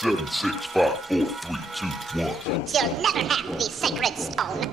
Seven, six, five, four, three, two, one. You'll never have the sacred stone.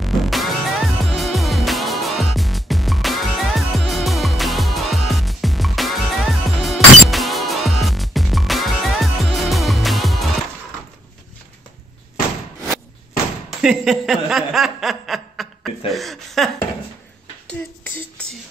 Good take.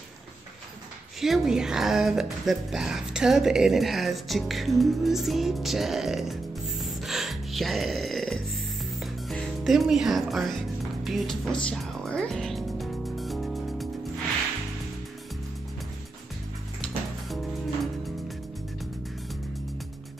Here we have the bathtub and it has jacuzzi jets. Yes. Then we have our beautiful shower.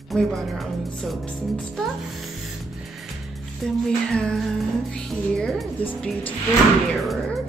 We brought our own soaps and stuff. Then we have here this beautiful mirror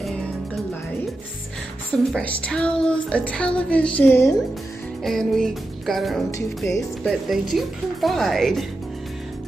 and the lights, some fresh towels, a television, and we got our own toothpaste, but they do provide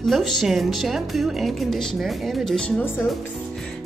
lotion, shampoo, and conditioner, and additional soaps.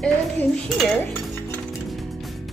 And in here,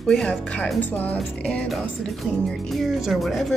we have cotton swabs and also to clean your ears or whatever.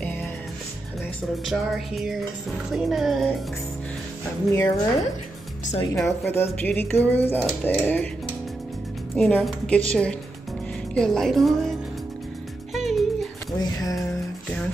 And a nice little jar here, some Kleenex, a mirror. So, you know, for those beauty gurus out there, you know, get your your light on. Hey, we have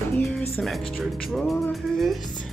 here some extra drawers.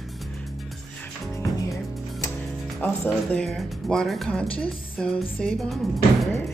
Also, they're water conscious, so save on water.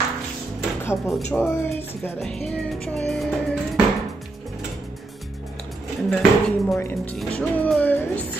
A couple drawers. You got a hair dryer, and then a few more empty drawers.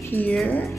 Here.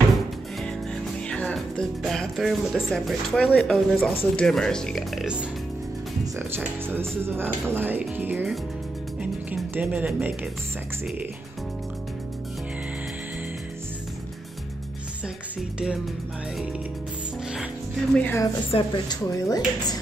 And then we have the bathroom with a separate toilet. Oh, and there's also dimmers, you guys. So check. So this is without the light here. And you can dim it and make it sexy. Yes. Sexy dim lights. Then we have a separate toilet.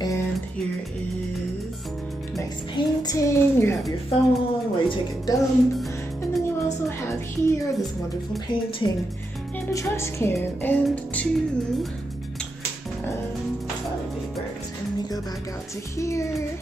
And here is nice painting. You have your phone while you take a dump. And then you also have here this wonderful painting and a trash can and two um, toilet papers. And you go back out to here.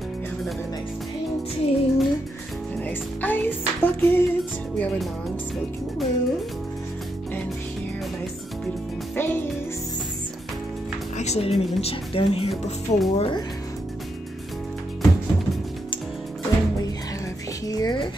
We have another nice painting, a nice ice bucket. We have a non-smoking room. And here, a nice beautiful vase. Actually, I didn't even check down here before. Then we have here,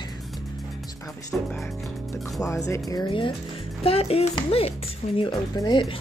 should probably step back, the closet area. That is lit when you open it.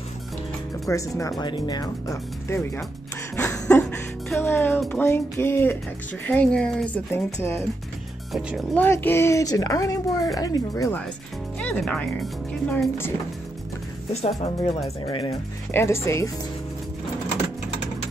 Of course, it's not lighting now. Oh, there we go. Pillow, blanket, extra hangers, a thing to put your luggage, an ironing board. I didn't even realize. And an iron. Get an iron too. The stuff I'm realizing right now. And a safe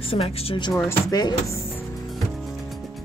some extra drawer space.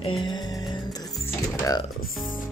And let's see what else.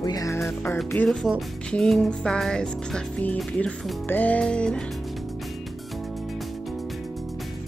We have our beautiful king size, fluffy, beautiful bed.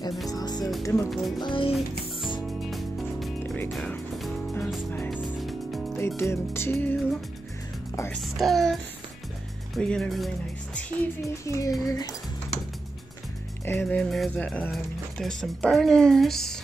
And there's also dimmable lights. There we go. That's nice. They dim too. Our stuff. We get a really nice TV here. And then there's a um, there's some burners.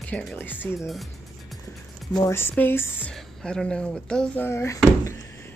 Can't really see them. More space. I don't know what those are.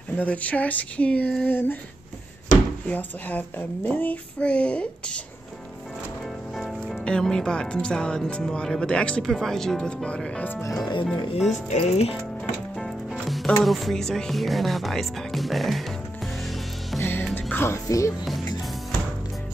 Another trash can. We also have a mini fridge. And we bought some salad and some water, but they actually provide you with water as well. And there is a a little freezer here, and I have ice pack in there. And coffee.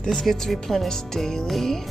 This gets replenished daily.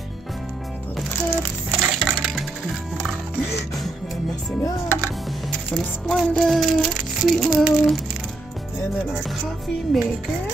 Little cups. I'm messing up. Some Splenda, Sweet Low, and then our coffee maker.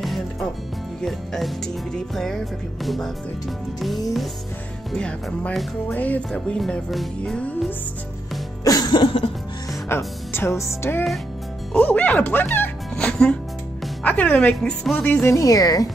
And oh, you get a DVD player for people who love their DVDs. We have a microwave that we never used. a toaster. Oh, we had a blender. I could have been making smoothies in here.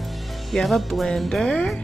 You have a blender.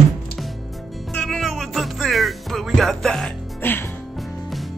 I don't know what's up there, but we got that.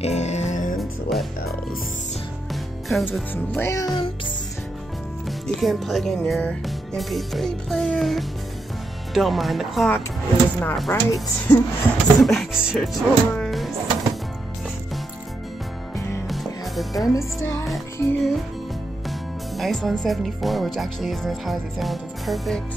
And what else? Comes with some lamps. You can plug in your MP3 player, Don't mind the clock, it is not right. Some extra drawers. And we have the thermostat here. Nice 174, which actually isn't as high as it sounds, it's perfect.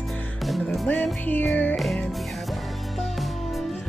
Another lamp here, and we have our phone.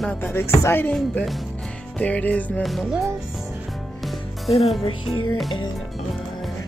Not that exciting, but there it is nonetheless. Then over here in our,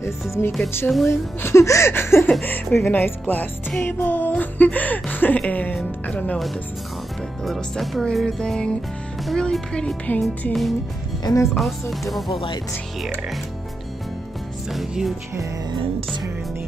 this is Mika chilling. we have a nice glass table, and I don't know what this is called, but the little separator thing, a really pretty painting, and there's also dimmable lights here. So you can turn these,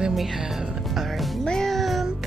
then we have our lamp,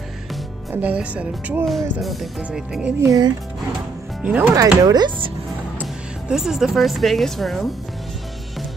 another set of drawers. I don't think there's anything in here. You know what I noticed? This is the first Vegas room.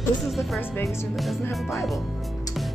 This is the first Vegas room that doesn't have a Bible.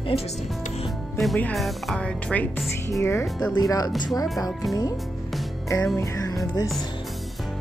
Interesting. Then we have our drapes here that lead out into our balcony. And we have this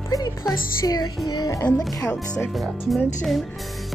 pretty plush chair here and the couch that I forgot to mention.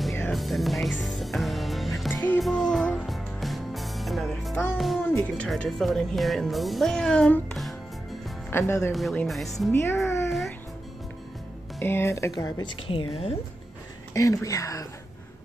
We have the nice um, phone. You can charge your phone in here in the lamp. Another really nice mirror and a garbage can. And we have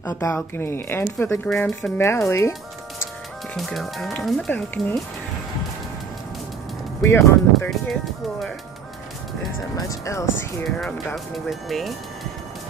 a balcony. And for the grand finale, you can go out on the balcony. We are on the 38th floor. There isn't much else here on the balcony with me.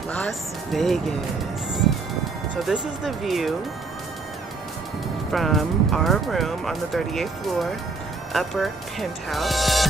Las Vegas. So this is the view from our room on the 38th floor, upper penthouse.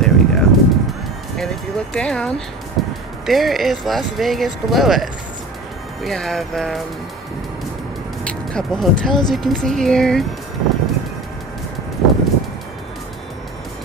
There we go. And if you look down, there is Las Vegas below us. We have um, a couple hotels you can see here.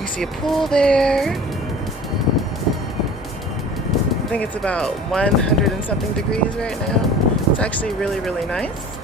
You see a pool there. I think it's about 100 and something degrees right now. It's actually really, really nice.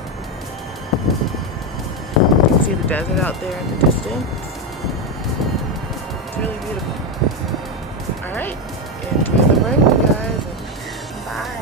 You can see the desert out there in the distance. It's really beautiful. All right, enjoy the you guys, and bye.